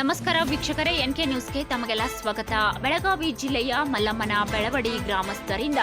ನಮಸ್ಕಾರ ವೀಕ್ಷಕರೇ, ಎನ್ಕೆ ನ್ಯೂಸ್ಗೆ ತಮಗೆಲ್ಲ ಸ್ವಾಗತ. ಬೆಳಗಾವಿ ಜಿಲ್ಲೆಯ ಮಲ್ಲಮ್ಮನ ಬೆಳವಡಿ ಗ್ರಾಮಸ್ಥರಿಂದ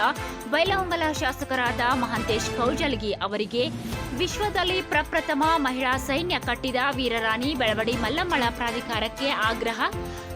ಬೈಲಹೊಂಗಲ ಶಾಸಕರಾದ ಮಹಂತೇಶ್ ಕೌಜಲ್ಗಿ ಅವರಿಗೆ ವಿಶ್ವದಲ್ಲಿ ಪ್ರಪ್ರಥಮ ಮಹಿಳಾ ಸೈನ್ಯ ಕಟ್ಟಿದ ವೀರರಾಣಿ ಬೆಳವಡಿ ಮಲ್ಲಮ್ಮಳ ಪ್ರಾಧಿಕಾರಕ್ಕೆ ಆಗ್ರಹ.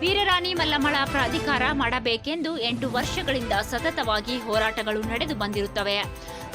ವೀರರಾಣಿ ಮಲ್ಲಮ್ಮಳ ಪ್ರಾಧಿಕಾರ ಮಾಡಬೇಕೆಂದು ಎಂಟು ವರ್ಷಗಳಿಂದ ಸತತವಾಗಿ ಹೋರಾಟಗಳು ನಡೆದು ಬಂದಿರುತ್ತವೆ.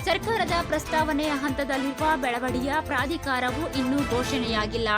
ಸರ್ಕಾರದ ಪ್ರಸ್ತಾವನೆಯ ಹಂತದಲ್ಲಿರುವ ಬೆಳವಡಿಯ ಪ್ರಾಧಿಕಾರವು ಇನ್ನೂ ಘೋಷಣೆಯಾಗಿಲ್ಲ.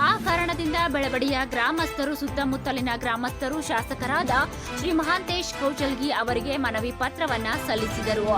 ಆ ಕಾರಣದಿಂದ ಬೆಳವಡಿಯ ಗ್ರಾಮಸ್ಥರು ಸುತ್ತಮುತ್ತಲಿನ ಗ್ರಾಮಸ್ಥರು ಶಾಸಕರಾದ ಶ್ರೀ ಮಹಾಂತೇಶ್ ಕೌಚಲ್ಗಿ ಅವರಿಗೆ ಮನವಿ ಪತ್ರವನ್ನ ಸಲ್ಲಿಸಿದರು.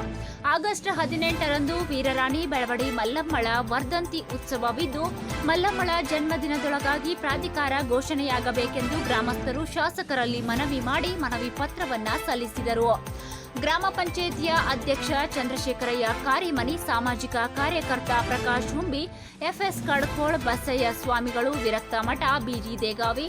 ಆಗಸ್ಟ್ ಹದಿನೆಂಟರಂದು ವೀರರಾಣಿ ಬೆಳವಡಿ ಮಲ್ಲಮ್ಮಳ ವರ್ಧಂತಿ ಉತ್ಸವವಿದ್ದು, ಮಲ್ಲಮ್ಮಳ ಜನ್ಮದಿನದೊಳಗಾಗಿ ಪ್ರಾಧಿಕಾರ ಘೋಷಣೆಯಾಗಬೇಕೆಂದು ಗ್ರಾಮಸ್ಥರು ಶಾಸಕರಲ್ಲಿ ಮನವಿ ಮಾಡಿ ಮನವಿ ಪತ್ರವನ್ನ ಸಲ್ಲಿಸಿದರು. ಗ್ರಾಮ ಪಂಚಾಯಿತಿಯ ಅಧ್ಯಕ್ಷ ಚಂದ್ರಶೇಖರಯ್ಯ, ಕಾರಿಮನಿ ಸಾಮಾಜಿಕ ಕಾರ್ಯಕರ್ತ ಪ್ರಕಾಶ್ ಹುಂಬಿ, ಎಫ್ಎಸ್ ಕಡ್ಕೋಳ್ ಬಸಯ್ಯ ಸ್ವಾಮಿಗಳು, ವಿರಕ್ತ ಮಠ ಬಿಜಿ ದೇಗಾವಿ,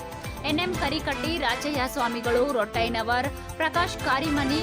ಎನ್ಎಂ ಕರಿಕಟ್ಟಿ ರಾಜಯ್ಯ ಸ್ವಾಮಿಗಳು, ರೊಟ್ಟೈನವರ್, ಪ್ರಕಾಶ್ ಕಾರಿಮನಿ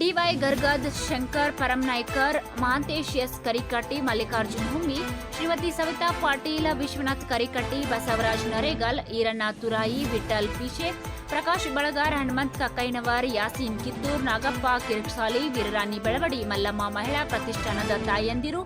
ಡಿವೈ ಗರ್ಗದ್ ಶಂಕರ್ ಪರಮನಾಯ್ಕರ್ ಮಹಾಂತೇಶ್ ಎಸ್. ಕರಿಕಟ್ಟಿ, ಮಲ್ಲಿಕಾರ್ಜುನ್ ಹುಮ್ಮಿ ಶ್ರೀಮತಿ ಸವಿತಾ ಪಾಟೀಲ್, ವಿಶ್ವನಾಥ್ ಕರಿಕಟ್ಟಿ, ಬಸವರಾಜ್ ನರೇಗಲ್, ಈರಣ್ಣ ತುರಾಯಿ, ವಿಠಲ್ ಪಿಶೆ, ಪ್ರಕಾಶ್ ಬಳಗಾರ್, ಹನುಮಂತ್ ಕಕ್ಕೈನವರ್ ಯಾಸೀನ್ ಕಿತ್ತೂರ್, ನಾಗಪ್ಪ ಕಿರ್ಕ್ಸಾಲಿ ವೀರರಾಣಿ ಬೆಳವಡಿ, ಮಲ್ಲಮ್ಮ ಮಹಿಳಾ ಪ್ರತಿಷ್ಠಾನದ ತಾಯಂದಿರು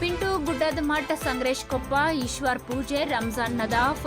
ಪಿಂಟು ಗುಡ್ಡದ ಮಠ, ಸಂಗ್ರೇಶ್ ಕೊಪ್ಪ, ಈಶ್ವರ್ ಪೂಜೆ, ರಂಜಾನ್ ನದಾಫ್,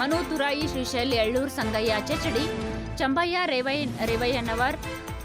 ಮನು ತುರಾಯಿ, ಶ್ರೀಶೈಲ್ ಎಳ್ಳೂರ್, ಸಂಗಯ್ಯ ಚಚಡಿ, ಚಂಬಯ್ಯ ರೇವೈ ರೇವಯ್ಯನವರ್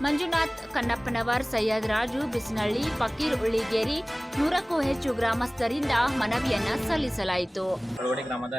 ಮಂಜುನಾಥ್ ಕನ್ನಪ್ಪನವರ್ ಸೈಯದ್ ರಾಜು, ಬಿಸ್ನಳ್ಳಿ, ಫಕೀರ್ ಉಳ್ಳಿಗೇರಿ ನೂರಕ್ಕೂ ಹೆಚ್ಚು ಗ್ರಾಮಸ್ಥರಿಂದ ಮನವಿಯನ್ನ ಸಲ್ಲಿಸಲಾಯಿತು. ಬೆಳವಡಿ ಗ್ರಾಮದ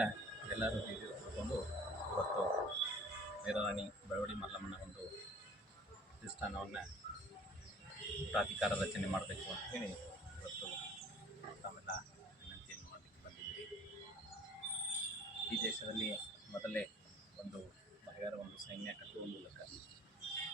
ಎಲ್ಲರೂ ತಿಳಿದುಕೊಂಡು ಇವತ್ತು ವೀರರಾಣಿ ಬೆಳವಡಿ ಮಲ್ಲಮ್ಮನ ಒಂದು ಪ್ರತಿಷ್ಠಾನವನ್ನು ಪ್ರಾಧಿಕಾರ ರಚನೆ ಮಾಡಬೇಕು ಅಂತ ಹೇಳಿ ಇವತ್ತು ತಾವೆಲ್ಲ ವಿನಂತಿಯನ್ನು ಮಾಡಲಿಕ್ಕೆ ಬಂದಿದ್ದೀವಿ ಈ ದೇಶದಲ್ಲಿ ಮೊದಲೇ ಒಂದು ಮಹಿಳೆಯರ ಒಂದು ಸೈನ್ಯ ಕಟ್ಟುವ ಮೂಲಕ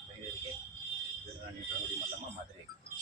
ಮಹಿಳೆಯರಿಗೆ ಬೆಳವಡಿ ಮಲ್ಲಮ್ಮ ಮಾದರಿಯಾಗಿತ್ತು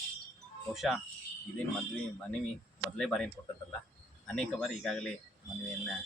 ಬಹುಶಃ ಇದೇನು ಮದುವೆ, ಮನವಿ ಮೊದಲೇ ಬಾರಿ ಏನು ಕೊಟ್ಟದ್ದಲ್ಲ ಅನೇಕ ಬಾರಿ ಈಗಾಗಲೇ ಮನವಿಯನ್ನು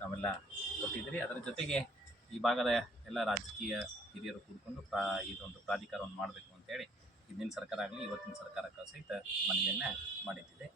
ತಾವೆಲ್ಲ ಕೊಟ್ಟಿದ್ದೀರಿ. ಅದರ ಜೊತೆಗೆ ಈ ಭಾಗದ ಎಲ್ಲ ರಾಜಕೀಯ ಹಿರಿಯರು ಕೂಡಿಕೊಂಡು ಪ್ರಾ, ಇದೊಂದು ಪ್ರಾಧಿಕಾರವನ್ನು ಮಾಡಬೇಕು ಅಂತೇಳಿ ಹಿಂದಿನ ಸರ್ಕಾರ ಆಗಲಿ, ಇವತ್ತಿನ ಸರ್ಕಾರಕ್ಕೆ ಸಹಿತ ಮನವಿಯನ್ನು ಮಾಡಿದ್ದಿದೆ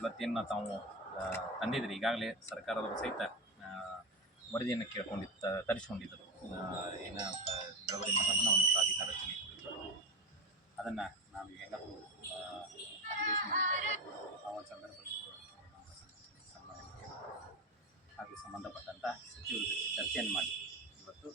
ಇವತ್ತೇನು ತಾವು ತಂದಿದ್ದೀರಿ ತಂದಿದ್ರಿ ಈಗಾಗಲೇ ಸರ್ಕಾರದವರು ಸಹಿತ ವರದಿಯನ್ನು ಕೇಳ್ಕೊಂಡಿದ್ದ, ತರಿಸ್ಕೊಂಡಿದ್ದರು. ಏನು ಬೆಳವಣಿಗೆ ಮಲ್ಲಮ್ಮನ ಒಂದು ಪ್ರಾಧಿಕಾರ ಅದನ್ನು ನಾವು ಎಲ್ಲರೂ ಆ, ಅಧಿವೇಶನ ಆ ಒಂದು ಸಂದರ್ಭದಲ್ಲಿ ಹಾಗೆ ಸಂಬಂಧಪಟ್ಟಂಥ ಸಚಿವರ ಜೊತೆ ಚರ್ಚೆಯನ್ನು ಮಾಡಿ. ಇವತ್ತು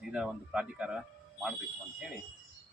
ಇದರ ಒಂದು ಪ್ರಾಧಿಕಾರ ಮಾಡಬೇಕು ಅಂತೇಳಿ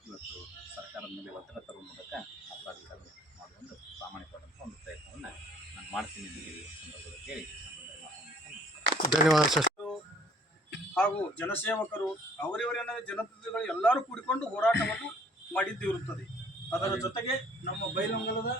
ಇವತ್ತು ಸರ್ಕಾರದ ಮೇಲೆ ಒತ್ತಡ ತರುವ ಮೂಲಕ ಆ ಪ್ರಾಧಿಕಾರ ಮಾಡುವ ಒಂದು ಪ್ರಾಮಾಣಿಕವಾದಂಥ ಒಂದು ಪ್ರಯತ್ನವನ್ನು ನಾನು ಮಾಡ್ತೀನಿ ಅಂತ ಹೇಳಿ ಸಂದರ್ಭದಲ್ಲಿ ಹೇಳಿ ಮಾತನ್ನು ಧನ್ಯವಾದ ಸರ್. ಹಾಗೂ ಜನಸೇವಕರು ಅವರಿವರೇನ ಜನಪ್ರತಿನಿಧಿಗಳು ಎಲ್ಲರೂ ಕೂಡಿಕೊಂಡು ಹೋರಾಟವನ್ನು ಮಾಡಿದ್ದು ಇರುತ್ತದೆ ಅದರ ಜೊತೆಗೆ ನಮ್ಮ ಬೈಲಂಗಲದ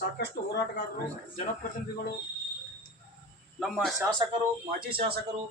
ಸಾಕಷ್ಟು ಹೋರಾಟಗಾರರು ಜನಪ್ರತಿನಿಧಿಗಳು ನಮ್ಮ ಶಾಸಕರು ಮಾಜಿ ಶಾಸಕರು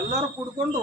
ಎಲ್ಲರೂ ಕೂಡಿಕೊಂಡು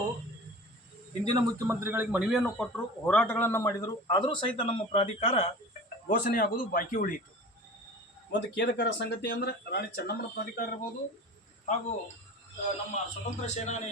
ಹಿಂದಿನ ಮುಖ್ಯಮಂತ್ರಿಗಳಿಗೆ ಮನವಿಯನ್ನು ಕೊಟ್ಟರು ಹೋರಾಟಗಳನ್ನು ಮಾಡಿದರು. ಆದರೂ ಸಹಿತ ನಮ್ಮ ಪ್ರಾಧಿಕಾರ ಘೋಷಣೆಯಾಗುವುದು ಬಾಕಿ ಉಳಿಯಿತು. ಒಂದು ಖೇದಕರ ಸಂಗತಿ ಅಂದರೆ ರಾಣಿ ಚೆನ್ನಮ್ಮನ ಪ್ರಾಧಿಕಾರ ಇರ್ಬೋದು ಹಾಗೂ ನಮ್ಮ ಸ್ವತಂತ್ರ ಸೇನಾನಿ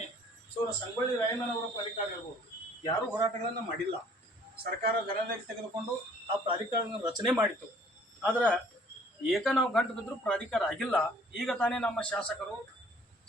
ಸೂರ ಸಂಗೊಳ್ಳಿ ರಾಯಣ್ಣನವರ ಪ್ರಾಧಿಕಾರ ಇರ್ಬೋದು. ಯಾರೂ ಹೋರಾಟಗಳನ್ನು ಮಾಡಿಲ್ಲ. ಸರ್ಕಾರ ಗಣನೆಗೆ ತೆಗೆದುಕೊಂಡು ಆ ಪ್ರಾಧಿಕಾರವನ್ನು ರಚನೆ ಮಾಡಿತು. ಆದರೆ ಏಕ ನಾವು ಗಂಟು ಬಿದ್ದರೂ ಪ್ರಾಧಿಕಾರ ಆಗಿಲ್ಲ. ಈಗ ತಾನೇ ನಮ್ಮ ಶಾಸಕರು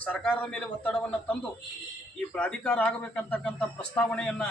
ಸರ್ಕಾರದ ಮೇಲೆ ಒತ್ತಡವನ್ನು ತಂದು ಈ ಪ್ರಾಧಿಕಾರ ಆಗಬೇಕಂತಕ್ಕಂಥ ಪ್ರಸ್ತಾವನೆಯನ್ನು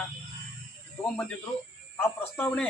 ತೊಗೊಂಬಂದಿದ್ರು ಆ ಪ್ರಸ್ತಾವನೆ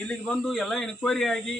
ಇಲ್ಲಿಗೆ ಬಂದು ಎಲ್ಲ ಎನ್ಕ್ವೈರಿ ಆಗಿ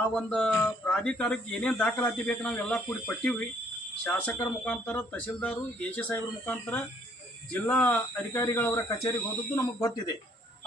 ಆ ಒಂದು ಪ್ರಾಧಿಕಾರಕ್ಕೆ ಏನೇನು ದಾಖಲಾತಿ ಬೇಕು ನಾವು ಎಲ್ಲ ಕೂಡಿ ಪಟ್ಟಿವಿ. ಶಾಸಕರ ಮುಖಾಂತರ ತಹಸೀಲ್ದಾರು ಎ ಸಿ ಸಾಹೇಬ್ರ ಮುಖಾಂತರ ಜಿಲ್ಲಾ ಅಧಿಕಾರಿಗಳವರ ಕಚೇರಿಗೆ ಹೋದದ್ದು ನಮಗೆ ಗೊತ್ತಿದೆ.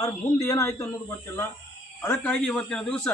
ಆದ್ರೆ ಮುಂದೆ ಏನಾಯಿತು ಅನ್ನೋದು ಗೊತ್ತಿಲ್ಲ. ಅದಕ್ಕಾಗಿ ಇವತ್ತಿನ ದಿವಸ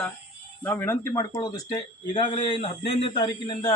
ನಾವು ವಿನಂತಿ ಮಾಡಿಕೊಳ್ಳೋದಿಷ್ಟೇ. ಈಗಾಗಲೇ ಇನ್ನು ಹದಿನೈದನೇ ತಾರೀಕಿನಿಂದ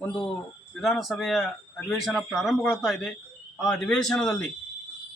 ಒಂದು ವಿಧಾನಸಭೆಯ ಅಧಿವೇಶನ ಪ್ರಾರಂಭಗೊಳ್ತಾ ಇದೆ. ಆ ಅಧಿವೇಶನದಲ್ಲಿ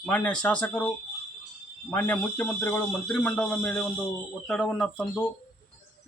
ಮಾನ್ಯ ಶಾಸಕರು, ಮಾನ್ಯ ಮುಖ್ಯಮಂತ್ರಿಗಳು, ಮಂತ್ರಿಮಂಡಲದ ಮೇಲೆ ಒಂದು ಒತ್ತಡವನ್ನು ತಂದು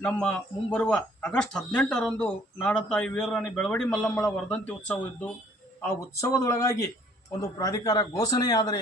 ನಮ್ಮ ಮುಂಬರುವ ಆಗಸ್ಟ್ ಹದಿನೆಂಟರಂದು ನಾಡತಾಯಿ ವೀರರಾಣಿ ಬೆಳವಡಿ ಮಲ್ಲಮ್ಮಳ ವರ್ಧಂತಿ ಉತ್ಸವ ಇದ್ದು, ಆ ಉತ್ಸವದೊಳಗಾಗಿ ಒಂದು ಪ್ರಾಧಿಕಾರ ಘೋಷಣೆಯಾದರೆ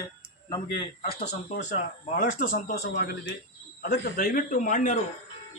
ನಮಗೆ ಅಷ್ಟು ಸಂತೋಷ, ಬಹಳಷ್ಟು ಸಂತೋಷವಾಗಲಿದೆ. ಅದಕ್ಕೆ ದಯವಿಟ್ಟು ಮಾನ್ಯರು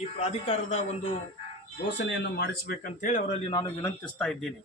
ಈ ಪ್ರಾಧಿಕಾರದ ಒಂದು ಘೋಷಣೆಯನ್ನು ಮಾಡಿಸಬೇಕಂತೇಳಿ ಅವರಲ್ಲಿ ನಾನು ವಿನಂತಿಸ್ತಾ ಇದ್ದೀನಿ.